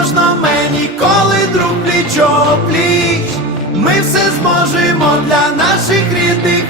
можна мені, коли друг пліч пліч. Ми все зможемо для наших рідних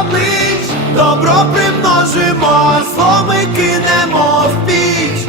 облич. Добро примножимо, зло ми кинемо в піч.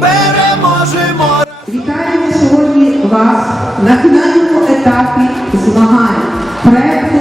Переможемо. Вітаємо сьогодні вас на фінальному етапі змагань проекту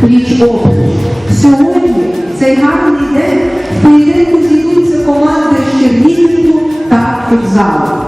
Пліч опліч. Сьогодні цей гарний день в поєдинку зійдуться команди з Чернігівку та футзалу.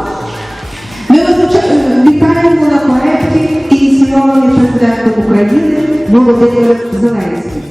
Президентом України Володимиром Зеленським.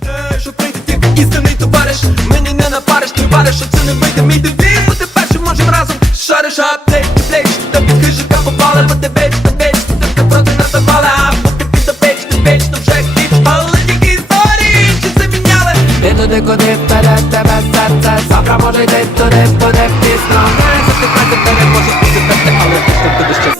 Те, що прийде істинний товариш Мені не напариш, ти вариш, що це не вийде Мій девіз, бути першим можем разом Шариш аптек, плеч, та під хижика попали Бо ти веч, ти веч, ти ти проти нас запали А бути під печ, ти вечно вже хліч Але тільки історії, чи це міняли Ти туди, куди вперед тебе серце Завтра може йти туди, куди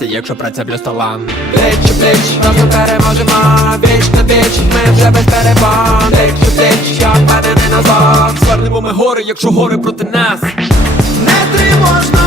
щастя, якщо праця плюс талант Плеч, плеч, разом переможемо. Віч на віч, ми вже без перебон Плеч, плеч, я впевнений назад Звернемо ми гори, якщо гори проти нас. Не тривожно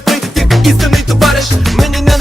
прийде тільки істинний товариш. Мені не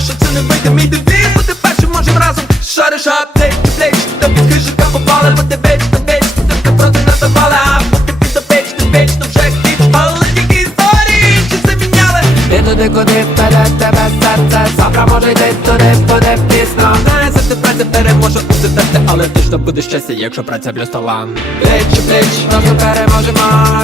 що це не вийде. Мій девіз, бути першим можем разом Шариш аптек, плеч, та під хижика попали Бо ти веч, ти веч, ти ти проти нас запали А бути під печ, ти вечно вже хліч Але тільки історії, чи це міняли? Ти туди, куди вперед тебе серце? Завтра може йти туди, куди пісно Не завжди праця переможе усе терти Але ти ж то буде щастя, якщо праця плюс талант Плеч, плеч, разом переможемо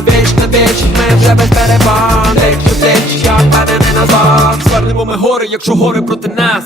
Віч на віч, ми вже без перебон Плеч, плеч, я впевнений назад. Звернемо ми гори, якщо гори проти нас.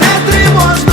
Не тривожно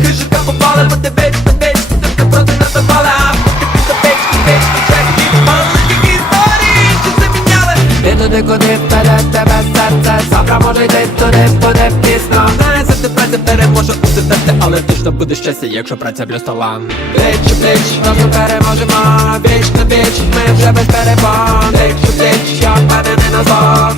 під ти ти ти ти проти нас запали А бути під печ, ти ти вже хліч Але тільки історії, чи це міняли Ти туди, куди вперед тебе серце Завтра може йти туди, куди пісно Не завжди праця переможе усе терти Але ти ж то буде щастя, якщо праця плюс талант Плеч, плеч, разом переможемо Віч на віч, ми вже без перебон Плеч, плеч, я впевнений назад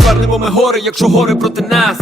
Звернемо ми гори, якщо гори проти нас